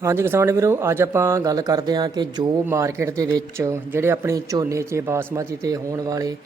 ਹਾਂਜੀ ਕਿਸਾਨ ਵੀਰੋ, ਅੱਜ ਆਪਾਂ ਗੱਲ ਕਰਦੇ ਹਾਂ ਕਿ ਜੋ ਮਾਰਕੀਟ ਦੇ ਵਿੱਚ ਜਿਹੜੇ ਆਪਣੇ ਝੋਨੇ 'ਚ ਬਾਸਮਤੀ ਤੇ ਹੋਣ ਵਾਲੇ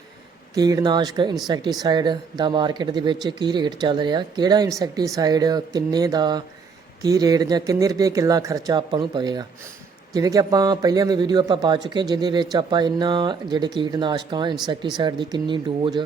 ਕੀਟਨਾਸ਼ਕ ਇਨਸੈਕਟੀਸਾਈਡ ਦਾ ਮਾਰਕੀਟ ਦੇ ਵਿੱਚ ਕੀ ਰੇਟ ਚੱਲ ਰਿਹਾ, ਕਿਹੜਾ ਇਨਸੈਕਟੀਸਾਈਡ, ਕਿੰਨੇ ਦਾ, ਕੀ ਰੇਟ ਜਾਂ ਕਿੰਨੇ ਰੁਪਏ ਕਿੱਲਾ ਖਰਚਾ ਆਪਾਂ ਨੂੰ ਪਵੇਗਾ। ਜਿਵੇਂ ਕਿ ਆਪਾਂ ਪਹਿਲਾਂ ਵੀ ਵੀਡੀਓ ਆਪਾਂ ਪਾ ਚੁੱਕੇ ਹਾਂ, ਜਿਹਦੇ ਵਿੱਚ ਆਪਾਂ ਇਹਨਾਂ ਜਿਹੜੇ ਕੀਟਨਾਸ਼ਕਾਂ, ਇਨਸੈਕਟੀਸਾਈਡ ਦੀ ਕਿੰਨੀ ਡੋਜ਼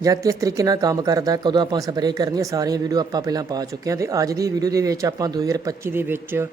ਜਾਂ ਕਿਸ ਤਰੀਕੇ ਨਾਲ ਕੰਮ ਕਰਦਾ, ਕਦੋਂ ਆਪਾਂ ਸਪਰੇਅ ਕਰਨੀ ਹੈ, ਸਾਰੀਆਂ ਵੀਡੀਓ ਆਪਾਂ ਪਹਿਲਾਂ ਪਾ ਚੁੱਕੇ ਹਾਂ ਤੇ ਅੱਜ ਦੀ ਵੀਡੀਓ ਦੇ ਵਿੱਚ ਆਪਾਂ 2025 ਦੇ ਵਿੱਚ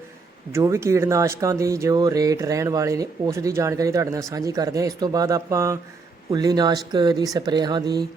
ਜੋ ਵੀ ਕੀਟਨਾਸ਼ਕਾਂ ਦੀ ਜੋ ਰੇਟ ਰਹਿਣ ਵਾਲੇ ਨੇ, ਉਸ ਦੀ ਜਾਣਕਾਰੀ ਤੁਹਾਡੇ ਨਾਲ ਸਾਂਝੀ ਕਰਦੇ ਹਾਂ। ਇਸ ਤੋਂ ਬਾਅਦ ਆਪਾਂ ਉੱਲੀ ਨਾਸ਼ਕ ਦੀ ਸਪਰੇਹਾਂ ਦੀ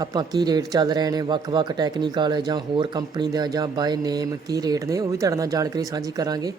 ਆਪਾਂ ਕੀ ਰੇਟ ਚੱਲ ਰਹੇ ਨੇ ਵੱਖ-ਵੱਖ ਟੈਕਨੀਕਲ ਜਾਂ ਹੋਰ ਕੰਪਨੀ ਦਾ ਜਾਂ ਬਾਈ ਨੇਮ ਕੀ ਰੇਟ ਨੇ, ਉਹ ਵੀ ਤੁਹਾਡੇ ਨਾਲ ਜਾਣਕਾਰੀ ਸਾਂਝੀ ਕਰਾਂਗੇ।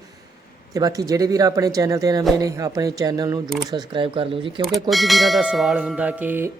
ਤੇ ਬਾਕੀ ਜਿਹੜੇ ਵੀਰ ਆਪਣੇ ਚੈਨਲ ਤੇ ਨਵੇਂ ਨੇ, ਆਪਣੇ ਚੈਨਲ ਨੂੰ ਜਰੂਰ ਸਬਸਕ੍ਰਾਈਬ ਕਰ ਲਓ ਜੀ, ਕਿਉਂਕਿ ਕੁਝ ਵੀਰਾਂ ਦਾ ਸਵਾਲ ਹੁੰਦਾ ਕਿ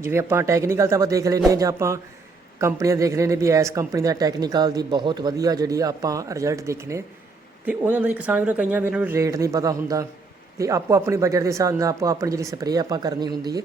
ਜਿਵੇਂ ਆਪਾਂ ਟੈਕਨੀਕਲ ਤਾਂ ਆਪਾਂ ਦੇਖ ਲੈਂਦੇ ਹਾਂ ਜਾਂ ਆਪਾਂ ਕੰਪਨੀਆਂ ਦੇਖ ਲੈਂਦੇ ਵੀ ਐਸ ਕੰਪਨੀ ਦਾ ਟੈਕਨੀਕਲ ਦੀ ਬਹੁਤ ਵਧੀਆ ਜਿਹੜੀ ਆਪਾਂ ਰਿਜ਼ਲਟ ਦੇਖਨੇ ਤੇ ਉਹਨਾਂ ਦਾ ਕਿਸਾਨ ਵੀਰੋ ਕਈਆਂ ਵੀਰਾਂ ਨੂੰ ਰੇਟ ਨਹੀਂ ਪਤਾ ਹੁੰਦਾ। ਤੇ ਆਪੋ ਆਪਣੀ ਬਜਟ ਦੇ ਹਿਸਾਬ ਨਾਲ ਆਪੋ ਆਪਣੀ ਜਿਹੜੀ ਸਪਰੇਅ ਆਪਾਂ ਕਰਨੀ ਹੁੰਦੀ ਹੈ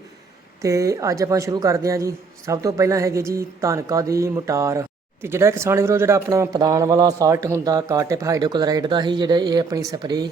ਤੇ ਅੱਜ ਆਪਾਂ ਸ਼ੁਰੂ ਕਰਦੇ ਹਾਂ ਜੀ। ਸਭ ਤੋਂ ਪਹਿਲਾਂ ਹੈਗੇ ਜੀ ਧਨਕਾ ਦੀ ਮੋਟਾਰ। ਤੇ ਜਿਹੜਾ ਕਿਸਾਨ ਵੀਰੋ ਜਿਹੜਾ ਆਪਣਾ ਪਦਾਨ ਵਾਲਾ ਸਾਲਟ ਹੁੰਦਾ ਕਾਰਟਿਪ ਹਾਈਡਰੋਕਲੋਰਾਈਡ ਦਾ ਹੀ ਜਿਹੜਾ ਇਹ ਆਪਣੀ ਸਪਰੇਅ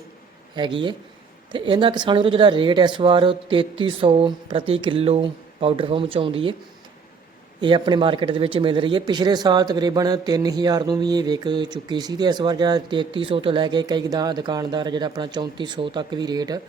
ਹੈਗੀ ਹੈ ਤੇ ਇਹਦਾ ਕਿਸਾਨ ਵੀਰੋ ਜਿਹੜਾ ਰੇਟ ਇਸ ਵਾਰ 3300 ਪ੍ਰਤੀ ਕਿਲੋ ਪਾਊਡਰ ਫਾਰਮ ਚ ਆਉਂਦੀ ਹੈ ਇਹ ਆਪਣੇ ਮਾਰਕੀਟ ਦੇ ਵਿੱਚ ਮਿਲ ਰਹੀ ਹੈ। ਪਿਛਲੇ ਸਾਲ ਤਕਰੀਬਨ 3000 ਨੂੰ ਵੀ ਇਹ ਵਿਕ ਚੁੱਕੀ ਸੀ ਤੇ ਇਸ ਵਾਰ ਜਿਹੜਾ 3300 ਤੋਂ ਲੈ ਕੇ ਕਈ ਦਾ ਦੁਕਾਨਦਾਰ ਜਿਹੜਾ ਆਪਣਾ 3400 ਤੱਕ ਵੀ ਰੇਟ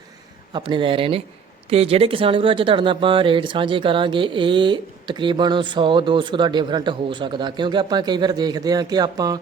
ਆਪਣੇ ਲੈ ਰਹੇ ਨੇ। ਤੇ ਜਿਹੜੇ ਕਿਸਾਨ ਵੀਰੋ, ਅੱਜ ਤੁਹਾਡੇ ਨਾਲ ਆਪਾਂ ਰੇਟ ਸਾਂਝੇ ਕਰਾਂਗੇ, ਇਹ ਤਕਰੀਬਨ 100 200 ਦਾ ਡਿਫਰੈਂਟ ਹੋ ਸਕਦਾ। ਕਿਉਂਕਿ ਆਪਾਂ ਕਈ ਵਾਰ ਦੇਖਦੇ ਹਾਂ ਕਿ ਆਪਾਂ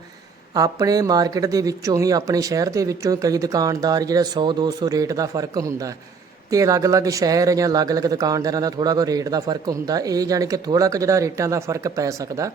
ਆਪਣੇ ਮਾਰਕੀਟ ਦੇ ਵਿੱਚੋਂ ਹੀ, ਆਪਣੇ ਸ਼ਹਿਰ ਦੇ ਵਿੱਚੋਂ ਕਈ ਦੁਕਾਨਦਾਰ ਜਿਹੜਾ 100 200 ਰੇਟ ਦਾ ਫ਼ਰਕ ਹੁੰਦਾ ਹੈ। ਤੇ ਅਲੱਗ-ਅਲੱਗ ਸ਼ਹਿਰ ਜਾਂ ਅਲੱਗ-ਅਲੱਗ ਦੁਕਾਨਦਾਰਾਂ ਦਾ ਥੋੜਾ ਕੁ ਰੇਟ ਦਾ ਫ਼ਰਕ ਹੁੰਦਾ। ਇਹ ਜਾਣੀ ਕਿ ਥੋੜਾ ਕੁ ਜਿਹੜਾ ਰੇਟਾਂ ਦਾ ਫ਼ਰਕ ਪੈ ਸਕਦਾ।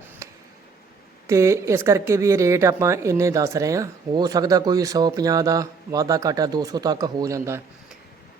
ਤੇ ਇਸ ਕਰਕੇ ਵੀ ਇਹ ਰੇਟ ਆਪਾਂ ਇੰਨੇ ਦੱਸ ਰਹੇ ਹਾਂ। ਹੋ ਸਕਦਾ ਕੋਈ 150 ਦਾ ਵਾਧਾ ਘਾਟਾ 200 ਤੱਕ ਹੋ ਜਾਂਦਾ।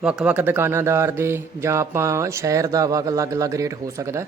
ਵੱਖ-ਵੱਖ ਦੁਕਾਨਾਦਾਰ ਦੇ ਜਾਂ ਆਪਾਂ ਸ਼ਹਿਰ ਦਾ ਵੱਖ ਅਲੱਗ-ਅਲੱਗ ਰੇਟ ਹੋ ਸਕਦਾ।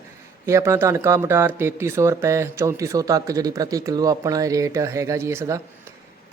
ਇਹ ਆਪਣਾ ਧਨਕਾ ਮਟਾਰ 3300 ਰੁਪਏ 3400 ਤੱਕ ਜਿਹੜੀ ਪ੍ਰਤੀ ਕਿਲੋ ਆਪਣਾ ਰੇਟ ਹੈਗਾ ਜੀ ਇਸ ਦਾ।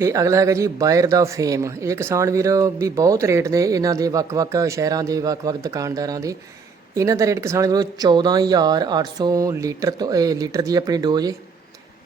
ਤੇ ਅਗਲਾ ਹੈਗਾ ਜੀ ਬਾਇਰ ਦਾ ਫੇਮ। ਇਹ ਕਿਸਾਨ ਵੀਰ ਵੀ ਬਹੁਤ ਰੇਟ ਨੇ ਇਹਨਾਂ ਦੇ ਵੱਖ-ਵੱਖ ਸ਼ਹਿਰਾਂ ਦੇ, ਵੱਖ-ਵੱਖ ਦੁਕਾਨਦਾਰਾਂ ਦੇ। ਇਹਨਾਂ ਦਾ ਰੇਟ ਕਿਸਾਨ ਵੀਰੋ 14800 ਲੀਟਰ ਤੋਂ, ਇਹ ਲੀਟਰ ਦੀ ਆਪਣੀ ਡੋਜ਼ ਹੈ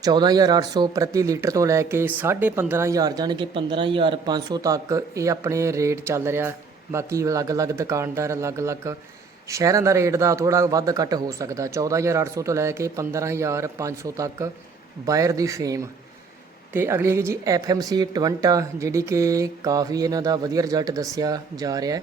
14800 ਪ੍ਰਤੀ ਲੀਟਰ ਤੋਂ ਲੈ ਕੇ 15500 ਜਾਣੀ ਕਿ 15500 ਤੱਕ ਇਹ ਆਪਣੇ ਰੇਟ ਚੱਲ ਰਿਹਾ। ਬਾਕੀ ਅਲੱਗ-ਅਲੱਗ ਦੁਕਾਨਦਾਰ, ਅਲੱਗ-ਅਲੱਗ ਸ਼ਹਿਰਾਂ ਦਾ ਰੇਟ ਦਾ ਥੋੜਾ ਵੱਧ ਘੱਟ ਹੋ ਸਕਦਾ। 14800 ਤੋਂ ਲੈ ਕੇ 15500 ਤੱਕ ਬਾਇਰ ਦੀ ਫੇਮ। ਤੇ ਅਗਲੀ ਹੈਗੀ ਜੀ FMC 20 ਜਿਹੜੀ ਕਿ ਕਾਫੀ ਇਹਨਾਂ ਦਾ ਵਧੀਆ ਰਿਜ਼ਲਟ ਦੱਸਿਆ ਜਾ ਰਿਹਾ ਹੈ।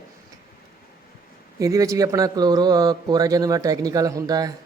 ਇਹਦੇ ਵਿੱਚ ਵੀ ਆਪਣਾ ਕਲੋਰੋ ਕੋਰਾਜਨ ਦਾ ਟੈਕਨੀਕਲ ਹੁੰਦਾ ਹੈ।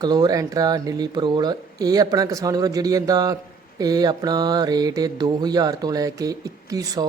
ਕਲੋਰ, ਐਂਟਰਾ, ਨੀਲੀ ਪਰੋਲ, ਇਹ ਆਪਣਾ ਕਿਸਾਨ ਵੱਲੋਂ ਜਿਹੜੀ ਇਹਦਾ, ਇਹ ਆਪਣਾ ਰੇਟ ਹੈ 2000 ਤੋਂ ਲੈ ਕੇ 2100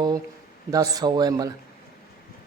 ਦਾ 100 ml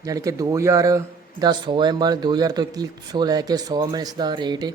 ਯਾਨੀ ਕਿ 2000 ਦਾ 100 ml 2000 ਤੋਂ 2100 ਲੈ ਕੇ 100 ml ਇਸ ਦਾ ਰੇਟ ਹੈ।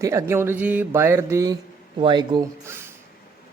ਤੇ ਅੱਗੇ ਆਉਂਦੀ ਜੀ ਬਾਇਰ ਦੀ ਵਾਈਗੋ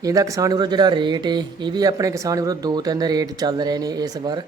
ਇਹਦਾ ਕਿਸਾਨ ਵੀਰੋ ਜਿਹੜਾ ਰੇਟ ਏ, ਇਹ ਵੀ ਆਪਣੇ ਕਿਸਾਨ ਵੀਰੋ ਦੋ ਤਿੰਨ ਰੇਟ ਚੱਲ ਰਹੇ ਨੇ ਇਸ ਵਾਰ।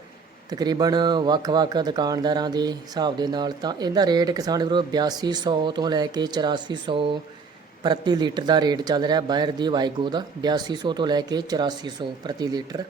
ਤਕਰੀਬਨ ਵੱਖ-ਵੱਖ ਦੁਕਾਨਦਾਰਾਂ ਦੇ ਹਿਸਾਬ ਦੇ ਨਾਲ ਤਾਂ ਇਹਦਾ ਰੇਟ ਕਿਸਾਨ ਵੀਰੋ 8200 ਤੋਂ ਲੈ ਕੇ 8400 ਪ੍ਰਤੀ ਲੀਟਰ ਦਾ ਰੇਟ ਚੱਲ ਰਿਹਾ ਬਾਇਰ ਦੀ ਵਾਈਗੋ ਦਾ 8200 ਤੋਂ ਲੈ ਕੇ 8400 ਪ੍ਰਤੀ ਲੀਟਰ।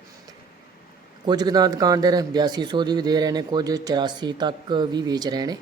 ਕੁਝ ਕੁ ਤਾਂ ਦੁਕਾਨਦਾਰ 8200 ਦੀ ਵੀ ਦੇ ਰਹੇ ਨੇ, ਕੁਝ 84 ਤੱਕ ਵੀ ਵੇਚ ਰਹੇ ਨੇ।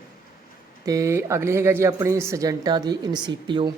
ਤੇ ਅਗਲੀ ਹੈਗਾ ਜੀ ਆਪਣੀ ਸਜੰਟਾ ਦੀ ਇਨਸੀਪੀਓ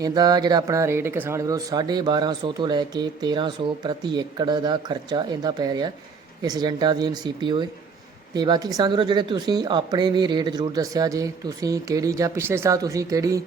ਇਹਦਾ ਜਿਹੜਾ ਆਪਣਾ ਰੇਟ ਕਿਸਾਨ ਵੀਰੋ 1250 ਤੋਂ ਲੈ ਕੇ 1300 ਪ੍ਰਤੀ ਏਕੜ ਦਾ ਖਰਚਾ ਇਹਦਾ ਪੈ ਰਿਹਾ ਇਸ ਏਜੰਟਾ ਦੀ ਇਨਸੀਪੀਓ ਹੈ ਤੇ ਬਾਕੀ ਕਿਸਾਨ ਵੀਰੋ, ਜਿਹੜੇ ਤੁਸੀਂ ਆਪਣੇ ਵੀ ਰੇਟ ਜ਼ਰੂਰ ਦੱਸਿਆ ਜੇ, ਤੁਸੀਂ ਕਿਹੜੀ ਜਾਂ ਪਿਛਲੇ ਸਾਲ ਤੁਸੀਂ ਕਿਹੜੀ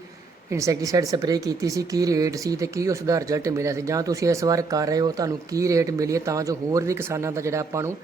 ਇਨਸੈਕਟੀਸਾਈਡ ਸਪਰੇਅ ਕੀਤੀ ਸੀ, ਕੀ ਰੇਟ ਸੀ ਤੇ ਕੀ ਉਸ ਦਾ ਰਿਜ਼ਲਟ ਮਿਲਿਆ ਸੀ, ਜਾਂ ਤੁਸੀਂ ਇਸ ਵਾਰ ਕਰ ਰਹੇ ਹੋ, ਤੁਹਾਨੂੰ ਕੀ ਰੇਟ ਮਿਲੀ ਤਾਂ ਜੋ ਹੋਰ ਵੀ ਕਿਸਾਨਾਂ ਦਾ ਜਿਹੜਾ ਆਪਾਂ ਨੂੰ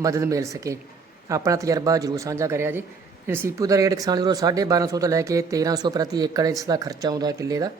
ਮਦਦ ਮਿਲ ਸਕੇ। ਆਪਣਾ ਤਜਰਬਾ ਜ਼ਰੂਰ ਸਾਂਝਾ ਕਰਿਆ ਜੀ। ਇਨਸੀਪੀਓ ਦਾ ਰੇਟ ਕਿਸਾਨ ਵੀਰੋ 1250 ਤੋਂ ਲੈ ਕੇ 1300 ਪ੍ਰਤੀ ਏਕੜ ਇਸ ਦਾ ਖਰਚਾ ਆਉਂਦਾ ਕਿੱਲੇ ਦਾ।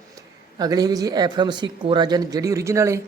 ਅਗਲੀ ਹੈਗੀ ਜੀ ਐਫਐਮਸੀ ਕੋਰਾਜਨ ਜਿਹੜੀ ਓਰੀਜਨਲ ਹੈ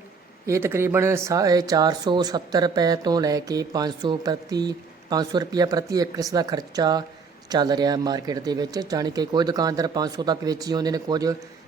ਇਹ ਤਕਰੀਬਨ ਸਾ- ਇਹ 470 ਰੁਪਏ ਤੋਂ ਲੈ ਕੇ 500 ਪ੍ਰਤੀ 500 ਰੁਪਿਆ ਪ੍ਰਤੀ ਏਕੜ ਇਸ ਦਾ ਖਰਚਾ ਚੱਲ ਰਿਹਾ ਮਾਰਕੀਟ ਦੇ ਵਿੱਚ। ਜਾਣੀ ਕਿ ਕੋਈ ਦੁਕਾਨਦਾਰ 500 ਤੱਕ ਵੇਚੀ ਆਉਂਦੇ ਨੇ, ਕੁਝ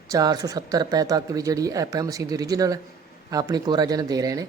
470 ਰੁਪਏ ਤੱਕ ਵੀ ਜਿਹੜੀ ਐਫਐਮਸੀ ਦੀ ਓਰੀਜਨਲ ਆਪਣੀ ਕੋਰਾਜਨ ਦੇ ਰਹੇ ਨੇ।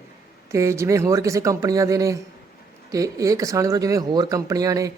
ਤੇ ਜਿਵੇਂ ਹੋਰ ਕਿਸੇ ਕੰਪਨੀਆਂ ਦੇ ਨੇ, ਤੇ ਇਹ ਕਿਸਾਨ ਵੀਰੋ ਜਿਵੇਂ ਹੋਰ ਕੰਪਨੀਆਂ ਨੇ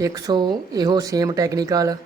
100 ਇਹੋ ਸੇਮ ਟੈਕਨੀਕਲ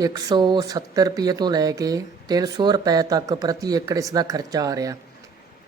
170 ਰੁਪਏ ਤੋਂ ਲੈ ਕੇ 300 ਰੁਪਏ ਤੱਕ ਪ੍ਰਤੀ ਏਕੜ ਇਸ ਦਾ ਖਰਚਾ ਆ ਰਿਹਾ।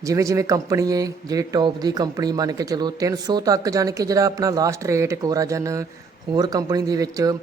ਜਿਵੇਂ ਜਿਵੇਂ ਕੰਪਨੀ ਹੈ ਜਿਹੜੀ ਟੌਪ ਦੀ ਕੰਪਨੀ ਮੰਨ ਕੇ ਚਲੋ 300 ਤੱਕ ਜਾਣ ਕੇ ਜਿਹੜਾ ਆਪਣਾ ਲਾਸਟ ਰੇਟ ਕੋਰਾਜਨ ਹੋਰ ਕੰਪਨੀ ਦੇ ਵਿੱਚ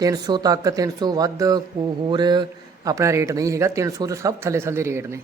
300 ਤੱਕ 300 ਵੱਧ ਕੋ- ਹੋਰ ਆਪਣਾ ਰੇਟ ਨਹੀਂ ਹੈਗਾ 300 ਤੋਂ ਸਭ ਥੱਲੇ ਥੱਲੇ ਰੇਟ ਨੇ।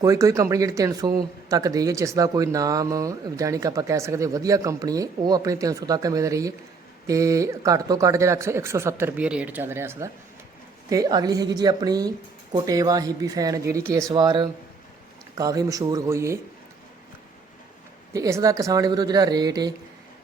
ਕੋਈ ਕੋਈ ਕੰਪਨੀ ਜਿਹੜੀ 300 ਤੱਕ ਦੇ ਜਿਸ ਦਾ ਕੋਈ ਨਾਮ ਜਾਣੀ ਕਿ ਆਪਾਂ ਕਹਿ ਸਕਦੇ ਵਧੀਆ ਕੰਪਨੀ ਹੈ ਉਹ ਆਪਣੀ 300 ਤੱਕ ਮਿਲ ਰਹੀ ਹੈ। ਤੇ ਘੱਟ ਤੋਂ ਘੱਟ ਜਿਹੜਾ 100 170 ਰੁਪਏ ਰੇਟ ਚੱਲ ਰਿਹਾ ਇਸ ਦਾ। ਤੇ ਅਗਲੀ ਹੈਗੀ ਜੀ ਆਪਣੀ ਕੋਟੇਵਾ ਹਿੱਬੀ ਫੈਨ, ਜਿਹੜੀ ਕਿ ਇਸ ਵਾਰ ਕਾਫੀ ਮਸ਼ਹੂਰ ਹੋਈ ਏ। ਤੇ ਇਸ ਦਾ ਕਿਸਾਨ ਵੀਰੋ ਜਿਹੜਾ ਰੇਟ ਏ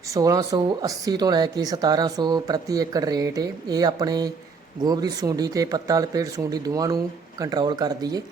1680 ਤੋਂ ਲੈ ਕੇ 1700 ਪ੍ਰਤੀ ਏਕੜ ਰੇਟ ਏ। ਇਹ ਆਪਣੇ ਗੋਬ ਦੀ ਸੂੰਡੀ ਤੇ ਪੱਤਾ ਲਪੇਟ ਸੁੰਡੀ ਦੋਵਾਂ ਨੂੰ ਕੰਟਰੋਲ ਕਰਦੀ ਏ।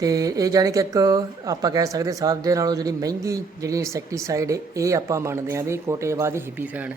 ਤੇ ਇਹ ਜਾਣੀ ਕਿ ਇੱਕ ਆਪਾਂ ਕਹਿ ਸਕਦੇ ਸਭ ਦੇ ਨਾਲੋਂ ਜਿਹੜੀ ਮਹਿੰਗੀ ਜਿਹੜੀ ਇਨਸੈਕਟੀਸਾਈਡ ਇਹ ਆਪਾਂ ਮੰਨਦੇ ਹਾਂ ਵੀ ਕੋਟੇਵਾ ਦੀ ਹਿੱਬੀ ਫੈਨ।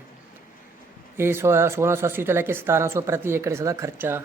ਇਹ ਸੋ- 1680 ਤੋਂ ਲੈ ਕੇ 1700 ਪ੍ਰਤੀ ਏਕੜ ਇਸ ਦਾ ਖਰਚਾ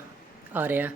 ਆ ਰਿਹਾ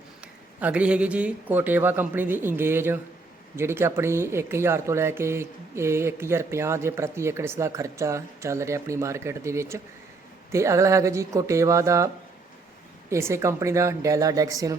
ਅਗਲੀ ਹੈਗੀ ਜੀ ਕੋਟੇਵਾ ਕੰਪਨੀ ਦੀ ਇੰਗੇਜ, ਜਿਹੜੀ ਕਿ ਆਪਣੀ 1000 ਤੋਂ ਲੈ ਕੇ ਇਹ 1050 ਦੇ ਪ੍ਰਤੀ ਏਕੜ ਇਸ ਦਾ ਖਰਚਾ ਚੱਲ ਰਿਹਾ ਆਪਣੀ ਮਾਰਕੀਟ ਦੇ ਵਿੱਚ। ਤੇ ਅਗਲਾ ਹੈਗਾ ਜੀ ਕੋਟੇਵਾ ਦਾ ਇਸੇ ਕੰਪਨੀ ਦਾ ਡੈਲਾ ਡੈਕਸਿਨ।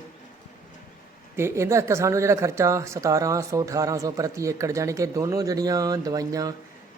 ਤੇ ਇਹਦਾ ਕਿਸਾਨ ਜਿਹੜਾ ਖਰਚਾ 1700 1800 ਪ੍ਰਤੀ ਏਕੜ, ਜਾਣੀ ਕਿ ਦੋਨੋਂ ਜਿਹੜੀਆਂ ਦਵਾਈਆਂ,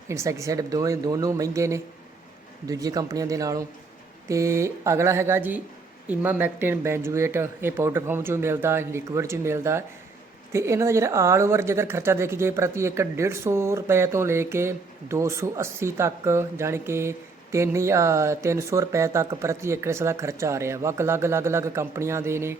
ਇਨਸੈਕਟੀਸਾਈਡ ਦੋਵੇਂ, ਦੋਨੋਂ ਮਹਿੰਗੇ ਨੇ, ਦੂਜੀ ਕੰਪਨੀਆਂ ਦੇ ਨਾਲੋਂ। ਤੇ ਅਗਲਾ ਹੈਗਾ ਜੀ ਇਮਾਮੈਕਟਿਨ ਬੈਂਜੂਏਟ ਇਹ ਪਾਊਡਰ ਫਾਰਮ ਚੋਂ ਮਿਲਦਾ ਲਿਕਵਿਡ ਚ ਮਿਲਦਾ। ਤੇ ਇਹਨਾਂ ਦਾ ਜਿਹੜਾ ਆਲ ਓਵਰ ਜੇਕਰ ਖਰਚਾ ਦੇਖੀਏ ਪ੍ਰਤੀ ਏਕੜ 150 ਰੁਪਏ ਤੋਂ ਲੈ ਕੇ 280 ਤੱਕ, ਜਾਣੀ ਕਿ 3 300 ਰੁਪਏ ਤੱਕ ਪ੍ਰਤੀ ਏਕੜ ਇਸ ਦਾ ਖਰਚਾ ਆ ਰਿਹਾ। ਵੱਖ ਅਲੱਗ ਅਲੱਗ ਅਲੱਗ ਕੰਪਨੀਆਂ ਦੇ ਨੇ।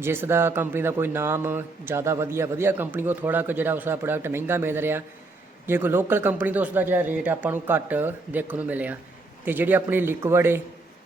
ਜਿਸ ਦਾ ਕੰਪਨੀ ਦਾ ਕੋਈ ਨਾਮ ਜ਼ਿਆਦਾ ਵਧੀਆ ਵਧੀਆ ਕੰਪਨੀ ਕੋ ਥੋੜਾ ਕੁ ਜਿਹੜਾ ਉਸਦਾ ਪ੍ਰੋਡਕਟ ਮਹਿੰਗਾ ਮਿਲ ਰਿਹਾ। ਜੇ ਕੋਈ ਲੋਕਲ ਕੰਪਨੀ ਤੋਂ ਉਸਦਾ ਜਿਹੜਾ ਰੇਟ ਆਪਾਂ ਨੂੰ ਘੱਟ ਦੇਖਣ ਨੂੰ ਮਿਲਿਆ। ਤੇ ਜਿਹੜੀ ਆਪਣੀ ਲਿਕਵਿਡ ਏ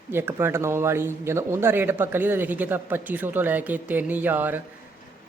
1.9 ਵਾਲੀ, ਜਦੋਂ ਉਹਦਾ ਰੇਟ ਆਪਾਂ ਕਲੀ ਦਾ ਦੇਖੀਏ ਤਾਂ 2500 ਤੋਂ ਲੈ ਕੇ 3000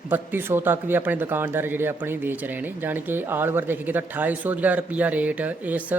3200 ਤੱਕ ਵੀ ਆਪਣੇ ਦੁਕਾਨਦਾਰ ਜਿਹੜੇ ਆਪਣੇ ਵੇਚ ਰਹੇ ਨੇ। ਜਾਣੀ ਕਿ ਆਲ ਓਵਰ ਦੇਖੀਏ ਤਾਂ 2800 ਜਿਹੜਾ ਰੁਪਿਆ ਰੇਟ ਇਸ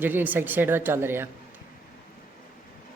ਜਿਹੜੀ ਇਨਸੈਕਟੀਸਾਈਡ ਦਾ ਚੱਲ ਰਿਹਾ।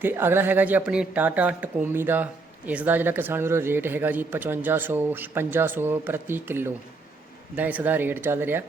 ਤੇ ਅਗਲਾ ਹੈਗਾ ਜੀ ਆਪਣੀ ਟਾਟਾ ਟਕੋਮੀ ਦਾ। ਇਸ ਦਾ ਜਿਹੜਾ ਕਿਸਾਨ ਵੀਰੋ ਰੇਟ ਹੈਗਾ ਜੀ 5500 5600 ਪ੍ਰਤੀ ਕਿਲੋ ਦਾ ਇਸ ਦਾ ਰੇਟ ਚੱਲ ਰਿਹਾ।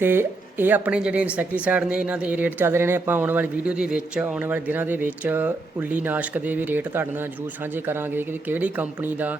ਤੇ ਇਹ ਆਪਣੇ ਜਿਹੜੇ ਇਨਸੈਕਟੀਸਾਈਡ ਨੇ, ਇਹਨਾਂ ਦੇ ਇਹ ਰੇਟ ਚੱਲ ਰਹੇ ਨੇ। ਆਪਾਂ ਆਉਣ ਵਾਲੀ ਵੀਡੀਓ ਦੇ ਵਿੱਚ, ਆਉਣ ਵਾਲੇ ਦਿਨਾਂ ਦੇ ਵਿੱਚ ਉੱਲੀ ਨਾਸ਼ਕ ਦੇ ਵੀ ਰੇਟ ਤੁਹਾਡੇ ਨਾਲ ਜ਼ਰੂਰ ਸਾਂਝੇ ਕਰਾਂਗੇ ਕਿ ਕਿਹੜੀ ਕੰਪਨੀ ਦਾ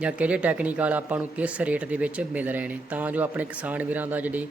ਜਾਂ ਕਿਹੜੇ ਟੈਕਨੀਕਲ ਆਪਾਂ ਨੂੰ ਕਿਸ ਰੇਟ ਦੇ ਵਿੱਚ ਮਿਲ ਰਹੇ ਨੇ। ਤਾਂ ਜੋ ਆਪਣੇ ਕਿਸਾਨ ਵੀਰਾਂ ਦਾ ਜਿਹੜੀ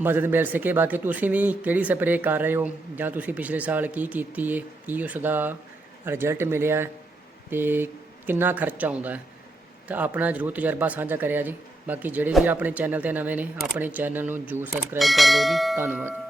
ਮਦਦ ਮਿਲ ਸਕੇ। ਬਾਕੀ ਤੁਸੀਂ ਵੀ ਕਿਹੜੀ ਸਪਰੇਅ ਕਰ ਰਹੇ ਹੋ ਜਾਂ ਤੁਸੀਂ ਪਿਛਲੇ ਸਾਲ ਕੀ ਕੀਤੀ ਏ, ਕੀ ਉਸ ਦਾ ਰਿਜ਼ਲਟ ਮਿਲਿਆ ਹੈ ਤੇ ਕਿੰਨਾ ਖਰਚਾ ਆਉਂਦਾ ਤਾਂ ਆਪਣਾ ਜ਼ਰੂਰ ਤਜਰਬਾ ਸਾਂਝਾ ਕਰਿਆ ਜੀ। ਬਾਕੀ ਜਿਹੜੇ ਵੀ ਆਪਣੇ ਚੈਨਲ ਤੇ ਨਵੇਂ ਨੇ, ਆਪਣੇ ਚੈਨਲ ਨੂੰ ਜਰੂਰ ਸਬਸਕ੍ਰਾਈਬ ਕਰ ਲਓ ਜੀ। ਧੰਨਵਾਦ